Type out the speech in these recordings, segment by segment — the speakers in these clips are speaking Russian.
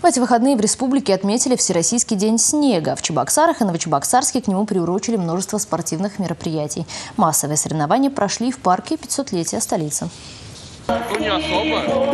В эти выходные в республике отметили Всероссийский день снега. В Чебоксарах и Новочебоксарске к нему приурочили множество спортивных мероприятий. Массовые соревнования прошли в парке 500-летия столицы.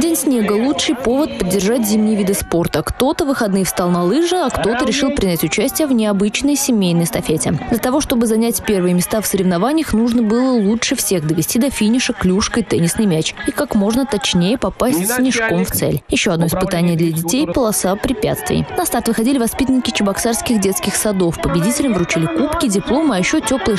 День снега – лучший повод поддержать зимние виды спорта. Кто-то в выходные встал на лыжи, а кто-то решил принять участие в необычной семейной эстафете. Для того, чтобы занять первые места в соревнованиях, нужно было лучше всех довести до финиша клюшкой теннисный мяч и как можно точнее попасть снежком в цель. Еще одно испытание для детей – полоса препятствий. На старт выходили воспитанники чебоксарских детских садов. Победителям вручили кубки, дипломы, а еще теплые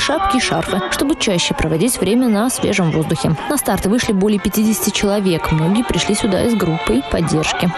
шапки и шарфы, чтобы чаще проводить время на свежем воздухе. На старты вышли более 50 200 человек. Многие пришли сюда из группы поддержки.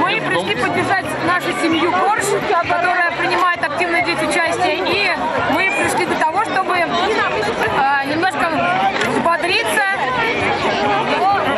Мы пришли поддержать нашу семью Корж, которая принимает активное здесь участие. И мы пришли для того, чтобы э, немножко взбодриться,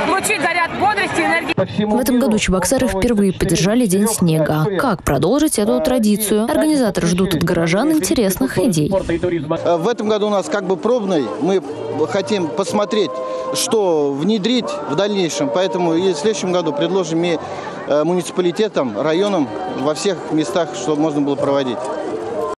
получить заряд бодрости энергии. В этом году Чебоксары впервые поддержали День снега. Как продолжить эту традицию? Организаторы ждут от горожан интересных идей. В этом году у нас как бы пробный. Мы хотим посмотреть, что внедрить в дальнейшем. Поэтому и в следующем году предложим и э, муниципалитетам, районам во всех местах, чтобы можно было проводить.